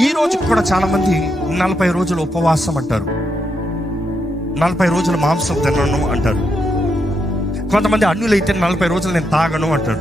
ఈ రోజు కూడా చాలా మంది నలభై రోజులు ఉపవాసం అంటారు. నలభై రోజులు మాంసం తినను అంటారు. కొంతమంది అన్నులైతే నలభై రోజులు నేను తాగను అంటారు.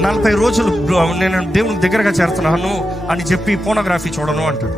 నలభై రోజులు నేను దేవుని దగ్గరగా చేరుతున్నాను అని చెప్పి పోనోగ్రఫీ చూడను అంటాడు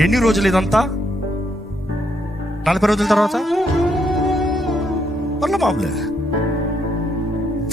ఎన్ని రోజులు ఇదంతా? నలభై రోజుల తర్వాత? మళ్ళీ మామూలే.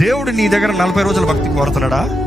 దేవుడు నీ దగ్గర నలభై రోజుల భక్తి కోరుతున్నాడా?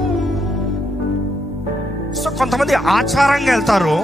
కొంతమంది ఆచారంగా వెళ్తారు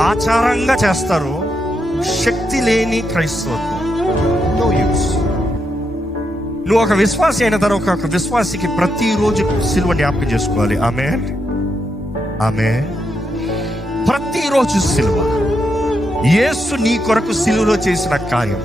ఆచారంగా చేస్తారు. శక్తి లేని క్రైస్తవత్వం నో యూస్ నువ్వు ఒక విశ్వాసి అయిన తర్వాత ఒక విశ్వాసికి ప్రతిరోజు సిల్వ జ్ఞాపకం చేసుకోవాలి. ఆమె ఆమె ప్రతిరోజు సిలువ. యేసు నీ కొరకు సిలువలో చేసిన కార్యం.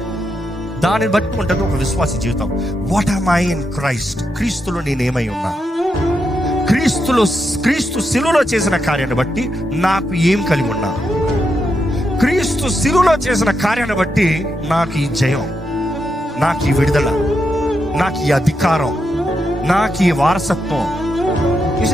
దాన్ని బట్టి ఉంటుంది ఒక విశ్వాసి జీవితం. What am I in Christ క్రీస్తులో నేనేమై ఉన్నాను క్రీస్తులో క్రీస్తు శిలువలో చేసిన కార్యాన్ని బట్టి నాకు ఏం కలిగి ఉన్నా? క్రీస్తు శిలువలో చేసిన కార్యాన్ని బట్టి నాకు ఈ జయం నాకు ఈ విడుదల నాకు ఈ అధికారం నాకు ఈ వారసత్వం.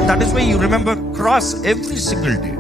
That is why you remember cross every single day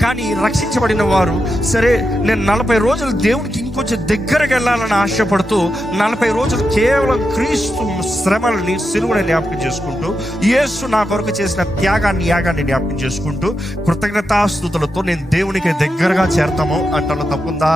కానీ రక్షించబడిన వారు సరే నేను నలభై రోజులు దేవునికి ఇంకొంచెం దగ్గరకు వెళ్ళాలని ఆశపడుతూ నలభై రోజులు కేవలం క్రీస్తు శ్రమలని శిలువుని జ్ఞాపకం చేసుకుంటూ యేసు నా కొరకు చేసిన త్యాగాన్ని యాగాన్ని జ్ఞాపకం చేసుకుంటూ కృతజ్ఞతాస్థుతులతో నేను దేవునికి దగ్గరగా చేరతాము అంటాను తప్పుందా?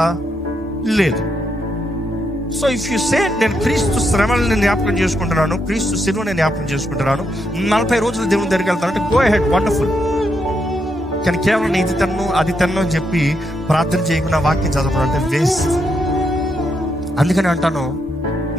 లేదు. సో ఇఫ్ యు సే నేను క్రీస్తు శ్రమలను జ్ఞాపకం చేసుకుంటున్నాను క్రీస్తు సిలువని జ్ఞాపకం చేసుకుంటున్నాను నలభై రోజులు దేవుని దగ్గరికి వెళ్తానంటే గో హెడ్ వండర్ఫుల్ కానీ కేవలం నేను ఇది తన్ను అది తన్ను అని చెప్పి ప్రార్థన చేయకుండా వాక్యం చదవడం అంటే వేస్ట్ అందుకని అంటాను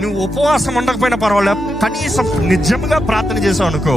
నువ్వు ఉపవాసం ఉండకపోయినా పర్వాలేదు కనీసం నిజంగా ప్రార్థన చేసావు అనుకో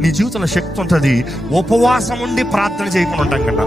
నీ జీవితంలో శక్తి ఉంటుంది. ఉపవాసం ఉండి ప్రార్థన చేయకుండా ఉంటాం కదా